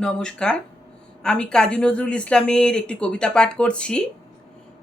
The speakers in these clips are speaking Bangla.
নমস্কার। আমি কাজী নজরুল ইসলামের একটি কবিতা পাঠ করছি।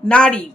নারী,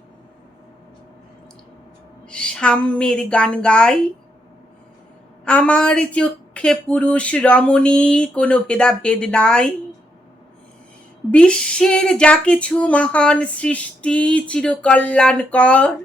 সাম্যের গান গাই। আমার চক্ষে পুরুষ রমণী, কোনো ভেদাভেদ নাই। বিশ্বের যা কিছু মহান সৃষ্টি চিরকল্যাণকর,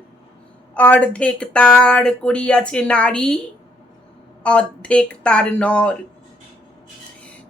অর্ধেক তার করিয়াছে নারী, অর্ধেক তার নর।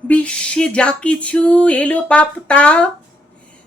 বিশ্বে যা কিছু এলো পাপ তাপ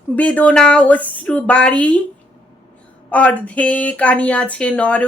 বেদনা অশ্রু বাড়ি, অর্ধেক আনিয়াছে নর,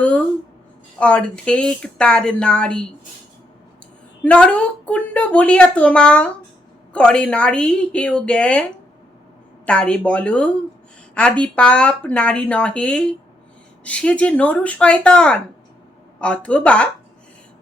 অর্ধেক তার নারী। নরকুণ্ড বলিয়া তোমা করে নারী হেও জ্ঞান। তারে বলো, আদি পাপ নারী নহে, সে যে নর শয়তান, অথবা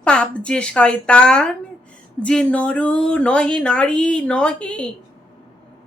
পাপ যে শয়তান যে নর নহে নারী নহে,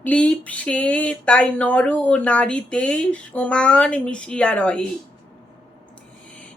ক্লিপ সে তাই নর ও নারীতে সমান মিশিয়া রহে।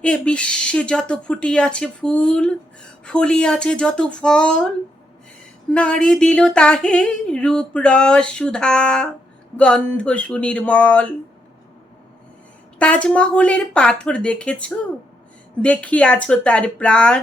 এ বিশ্বে যত ফুটিয়াছে ফুল, ফলিয়াছে যত ফল, নারী দিল তাহে রূপ রস সুধা, গন্ধ সুনির্মল। তাজমহলের পাথর দেখেছ, দেখিয়াছ তার প্রাণ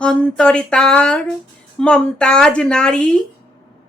অন্তরে তার মমতাজ নারী,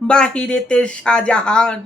বাহিরেতে শাহজাহান।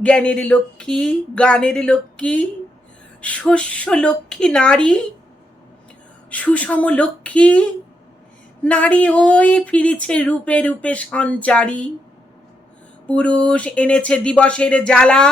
জ্ঞানের লক্ষ্মী, গানের লক্ষ্মী, শস্য লক্ষ্মী নারী, সুষম লক্ষ্মী, নারী ওই ফিরিছে রূপে রূপে সঞ্চারী। পুরুষ এনেছে দিবসের জ্বালা,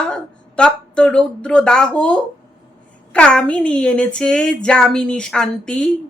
তপ্ত রৌদ্র দাহ কামিনী এনেছে যামিনী শান্তি।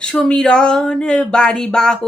সমীরণ বাড়ি বাহ।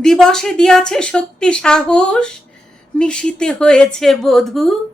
দিবসে দিয়াছে শক্তি সাহস নিশীতে হয়েছে বধূ।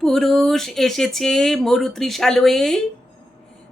পুরুষ এসেছে মরু ত্রিশালয়ে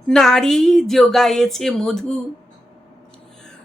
নারী যোগায়েছে মধু।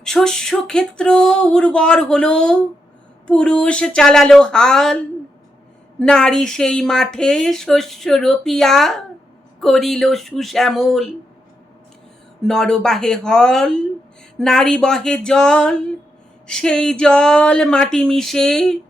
শস্যক্ষেত্র উর্বর হলো, পুরুষ চালালো হাল। নারী সেই মাঠে শস্য রোপিয়া, করিল সুশ্যামল। নরবাহে হল, নারী বহে জল, সেই জল মাটি মিশে।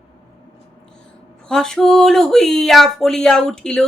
ফসল হইয়া ফলিয়া উঠিল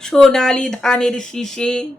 সোনালি ধানের শীষে।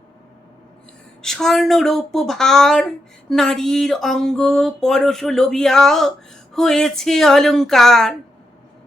স্বর্ণরৌপ্য ভার নারীর অঙ্গ পরশ লোভিয়া হয়েছে অলঙ্কার।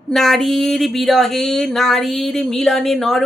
নারীর বিরহে নারীর মিলনে নর,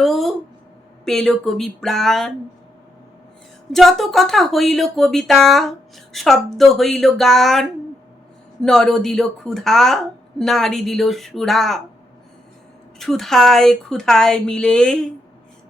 পেল কবি প্রাণ। যত কথা হইল কবিতা, শব্দ হইল গান, নর দিল ক্ষুধা, নারী দিল সুরা। ক্ষুধায় ক্ষুধায় মিলে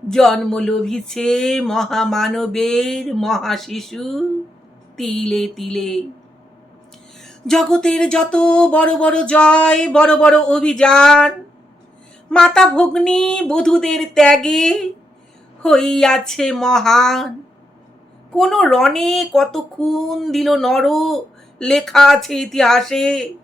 জন্ম লভিছে মহামানবের মহাশিশু তিলে তিলে। জগতের যত বড় বড় জয়, বড় বড় অভিযান, মাতা ভগ্নী বধূদের ত্যাগে হইয়াছে মহান কোন রণে কত খুন দিল নর? লেখা আছে ইতিহাসে,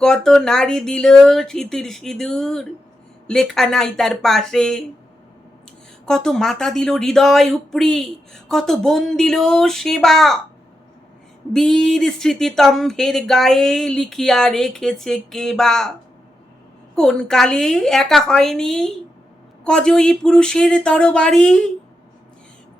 কত নারী দিল শীতির সিঁদুর? লেখা নাই তার পাশে। কত মাতা দিল হৃদয় উপরি, কত বোন দিল সেবা। বীর স্মৃতিতম্ভের গায়ে লিখিয়া রেখেছে কেবা কোন কালে একা হয়নি? কজয়ী পুরুষের তরবারি?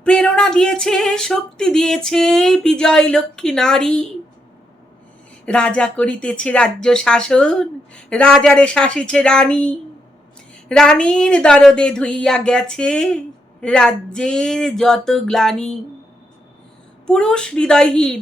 প্রেরণা দিয়েছে, শক্তি দিয়েছে বিজয় লক্ষ্মী নারী। রাজা করিতেছে রাজ্য শাসন, রাজারে শাসিছে রানী। রানীর দরদে ধুইয়া গেছে রাজ্যের যত গ্লানি। পুরুষ হৃদয়হীন,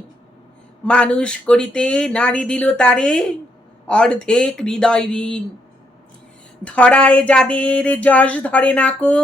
মানুষ করিতে নারী দিল তারে অর্ধেক হৃদয় ঋণ। ধরায় যাদের যশ ধরে নাকো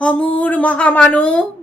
অমর মহামানব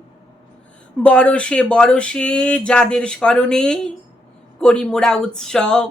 বরসে বরসে যাদের স্মরণে করি মোরা উৎসব।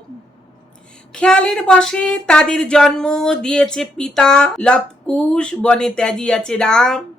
খেয়ালের বসে তাদের জন্ম দিয়েছে পিতা। লবকুশ বনে ত্যাজিয়াছে রাম,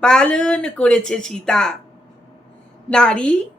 পালন করেছে সীতা। নারী,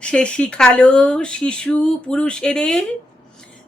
সে শিখালো শিশু পুরুষেরে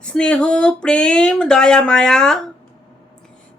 স্নেহ, প্রেম, দয়া, মায়া।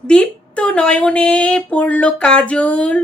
দীপ্ত নয়নে পড়ল কাজল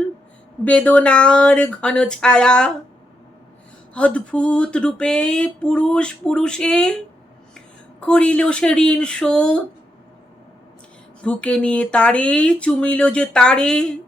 বেদনার ঘন ছায়া। অদ্ভুত রূপে পুরুষ পুরুষে করিল সে ঋণ শোধ। বুকে নিয়ে তারে, চুমিল যে তারে,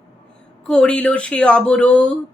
করিল সে অবরোধ।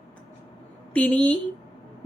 তিনি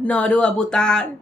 নর অবতার।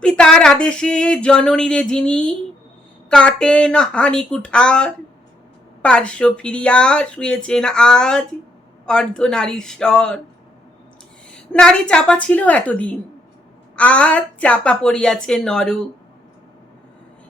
পিতার আদেশে জননীরে যিনি কাটেন হানি কুঠার, পার্শ্ব ফিরিয়া শুয়েছেন আজ। অর্ধনারীশ্বর নারী চাপা ছিল এতদিন আজ চাপা পড়িয়াছে নর।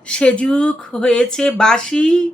সে যুগ হয়েছে বাসি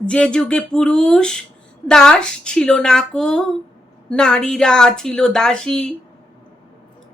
যে যুগে পুরুষ দাস ছিল নাকো নারীরা ছিল দাসী।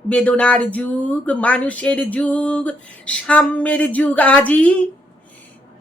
বেদনার যুগ, মানুষের যুগ, সাম্যের যুগ আজি।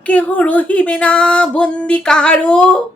কেহ রহিবে না বন্দি কাহারও,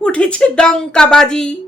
উঠেছে ডঙ্কাবাজি।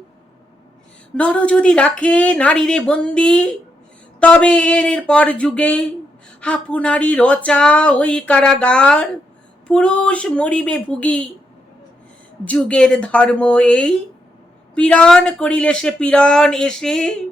নর যদি রাখে নারীরে বন্দি। তবে এর পর যুগে আপনারই রচা ওই কারাগার, পুরুষ মরিবে ভুগি। যুগের ধর্ম এই, পীড়ন করিলে সে পীড়ন এসে,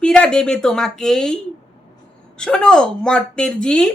পীড়া দেবে তোমাকেই। শোনো, মর্তের জীব,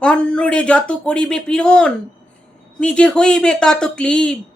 অন্যরে যত করিবে পীড়ন, নিজে হইবে তত ক্লীব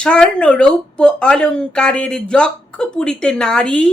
স্বর্ণ রৌপ্য অলঙ্কারের যক্ষ পুরিতে নারী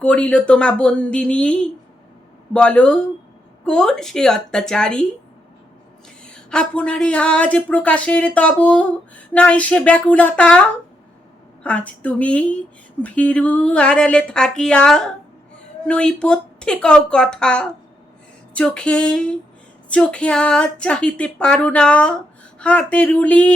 করিল তোমা বন্দিনী। বলো, কোন সে অত্যাচারী? আপনারে আজ প্রকাশের তব নাই সে ব্যাকুলতা। আজ তুমি ভীরু আড়ালে থাকিয়া নৈপথ্যে কও কথা। চোখে চোখে আজ চাহিতে পারো না, হাতে রুলি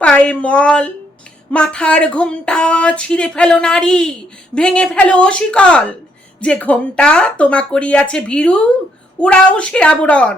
পায়ে মল। মাথার ঘোমটা ছিঁড়ে ফেলো নারী, ভেঙে ফেলো শিকল। যে ঘোমটা তোমা করিয়াছে ভীরু, উড়াও সে আবরণ।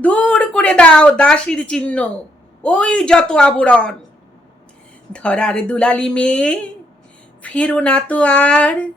দূর করে দাও দাসীর চিহ্ন, ওই যত আবরণ। ধরার দুলালি মেয়ে, ফেরো না তো আর।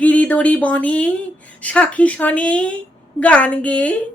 গিরিদড়ি বনে, সাক্ষী শনে গান গে।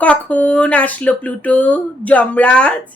কখন আসলো প্লুটো, যমরাজ?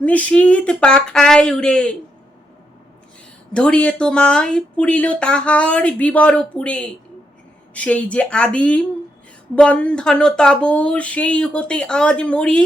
নিশীত পাখায় উড়ে। ধরিয়ে তোমায় পুরিল তাহার বিবর পুরে সেই যে আদিম বন্ধন তব, সেই হতে আজ মরি।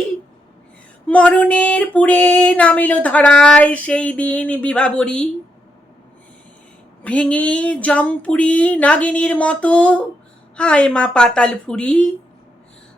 মরণের পুরে নামিল ধরায় সেই দিন বিভাবরী ভেঙে জমপুরি নাগিনীর মতো, হায় মা পাতাল ফুরি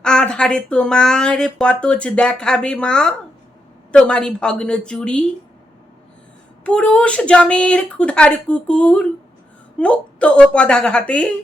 আধারে তোমার পতজ দেখাবে মা, তোমারই ভগ্ন চুরি। পুরুষ জমের ক্ষুধার কুকুর, মুক্ত ও পদাঘাতে।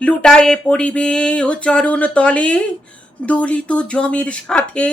লুটায়ে পড়িবে ও চরণ তলে, দলিত জমের সাথে।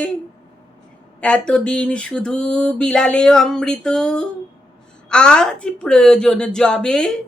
এতদিন শুধু বিলালে অমৃত, আজ প্রয়োজন জবে।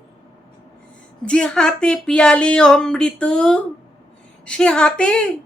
যে হাতে পিয়ালে অমৃত, সে হাতে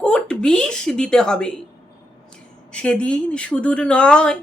কোট বিষ দিতে হবে। সেদিন সুদূর নয়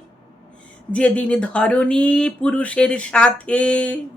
যেদিন ধরণী পুরুষের সাথে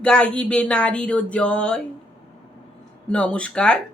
গাহিবে নারীর জয়। নমস্কার।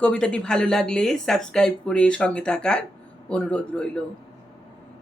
কবিতাটি ভালো লাগলে সাবস্ক্রাইব করে সঙ্গে থাকার অনুরোধ রইল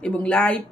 এবং লাইক,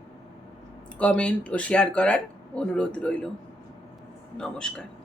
কমেন্ট ও শেয়ার করার অনুরোধ রইল। নমস্কার।